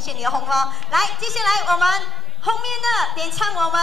谢谢你的红包。来，接下来我们后面的点唱我们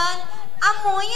阿摩呀，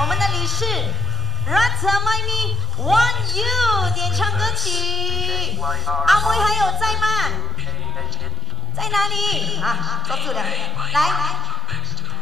我们的理事 Rata My Me Want You 点唱歌曲。阿摩还有在吗？在哪里？啊，抓住了，来，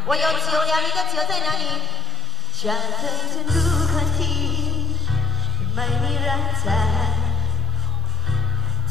我有酒了，你的酒在哪里？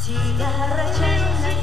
你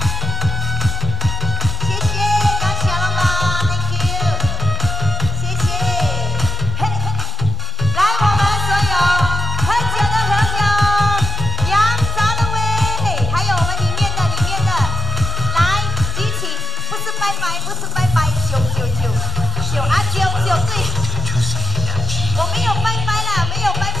我没有拜拜啦没有拜拜。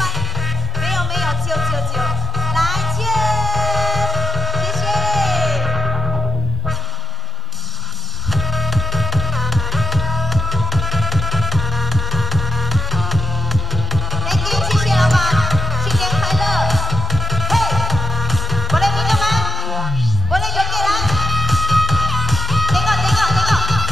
没有没有就就就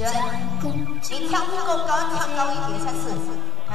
你跳不够高，跳高一点才是。啊，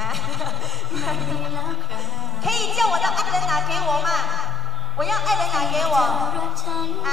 可以叫我的爱人拿给我吗？我要爱人拿给我。啊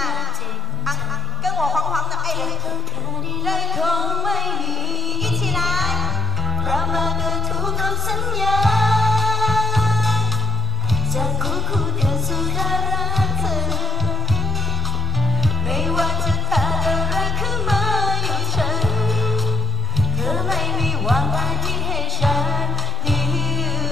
啊啊！跟我黄黄的爱人。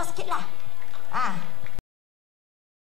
Pues, Pasquila. Ah.